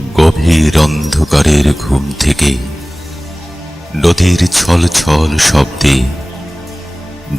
গভীর অন্ধকারের ঘুম থেকে নদীর ছল ছল শব্দে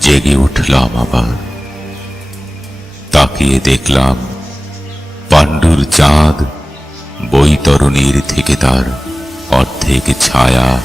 জেগে উঠলাম আবার। তাকিয়ে দেখলাম পাণ্ডুর চাঁদ বৈতরণীর থেকে তার অর্ধেক ছায়া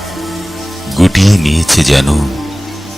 গুটিয়ে নিয়েছে যেন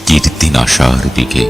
কীর্তিন আসার দিকে।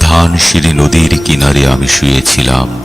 ধানসিঁড়ি নদীর কিনারে আমি শুয়েছিলাম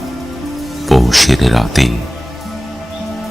পৌষের রাতে।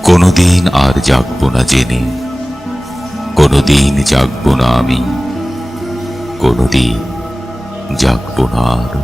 কোনোদিন আর জাগব না জেনে। কোনোদিন জাগব না আমি। কোনোদিন জাগব না আর।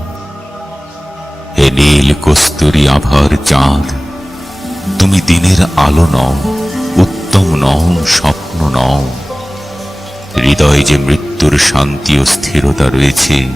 হে নীল কস্তুরী আভার চাঁদ, তুমি দিনের আলো নও, উত্তম নও, স্বপ্ন নও। হৃদয়ে যে মৃত্যুর শান্তি ও স্থিরতা রয়েছে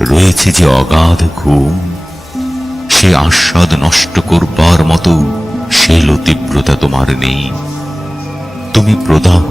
রয়েছে যে অগাধ ঘুম, সে আস্বাদ নষ্ট করবার মতো তোমার নেই। তুমি প্রদাহ,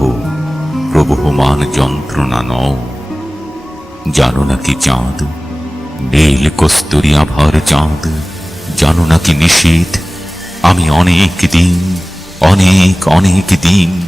প্রবহমান যন্ত্রণা নও। জানো নাকি চাঁদ, নীল কস্তুরী আভার চাঁদ, জানো নাকি নিশীথ আমি অনেক দিন, অনেক অনেক দিন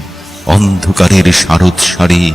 অন্ধকারের শারদ সারে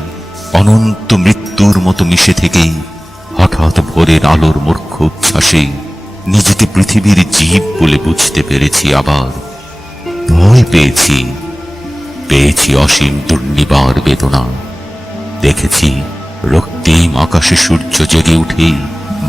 অনন্ত মৃত্যুর মতো মিশে থেকে হঠাৎ ভোরের আলোর মূর্খ উচ্ছ্বাসে নিজেকে পৃথিবীর জীব বলে বুঝতে পেরেছি আবার। ভয় পেয়েছি পেয়েছি অসীম দুর্নিবার বেদনা। দেখেছি রক্তিম আকাশে সূর্য জেগে উঠে,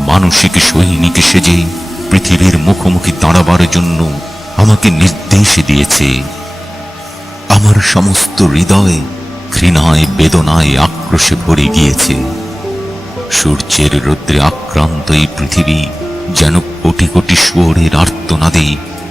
মানসিক সৈনিক সেজে পৃথিবীর মুখোমুখি দাঁড়াবার জন্য আমাকে নির্দেশ দিয়েছে। আমার সমস্ত হৃদয় ঘৃণায়, বেদনায়, আক্রোশে ভরে গিয়েছে। সূর্যের রৌদ্রে আক্রান্ত এই পৃথিবী যেন কোটি কোটি সুরের আর্তনাদে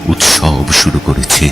উৎসব শুরু করেছে।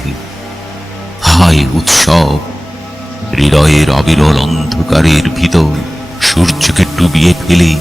হায় উৎসব! হৃদয়ের অবিরল অন্ধকারের ভিতর সূর্যকে ডুবিয়ে ফেলে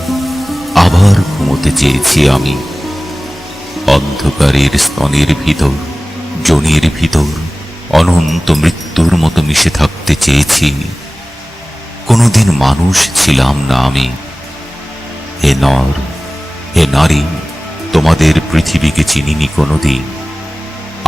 আবার ঘুমোতে চেয়েছি আমি। অন্ধকারের স্তনের ভিতর, জনির ভিতর অনন্ত মৃত্যুর মতো মিশে থাকতে চেয়েছি। কোনোদিন মানুষ ছিলাম না আমি। হে নর, হে নারী, তোমাদের পৃথিবীকে চিনিনি কোনোদিন।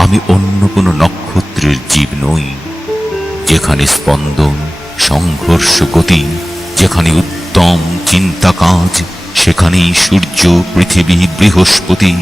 আমি অন্য কোনো নক্ষত্রের জীব নই, যেখানে স্পন্দন, সংঘর্ষ গতি, যেখানে উত্তম চিন্তা কাজ সেখানেই সূর্য, পৃথিবী, বৃহস্পতি,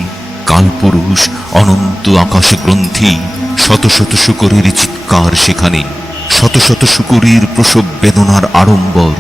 কালপুরুষ, অনন্ত আকাশ গ্রন্থি, শত শত শুকরের চিৎকার সেখানে, শত শত শুকরের প্রসব বেদনার আড়ম্বর,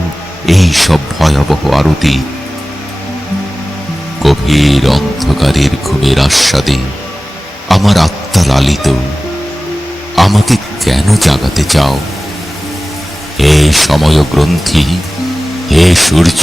এই সব ভয়াবহ আরতি। গভীর অন্ধকারের ঘুমের আস্বাদে আমার আত্মা লালিত। আমাকে কেন জাগাতে চাও? হে সময় গ্রন্থি হে সূর্য,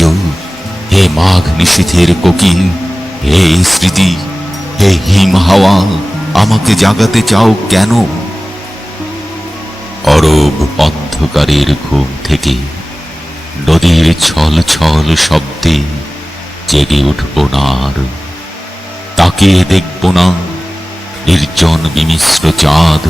হে মাঘ নিশীথের কোকিল, হে স্মৃতি, হে হিম হাওয়া, আমাকে জাগাতে চাও কেন? অরব অন্ধকারের ঘুম থেকে নদীর ছল ছল শব্দে জেগে উঠব না আর তাকিয়ে দেখব না নির্জন বিমিশ্র চাঁদ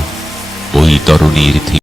বৈতরণীর থেকে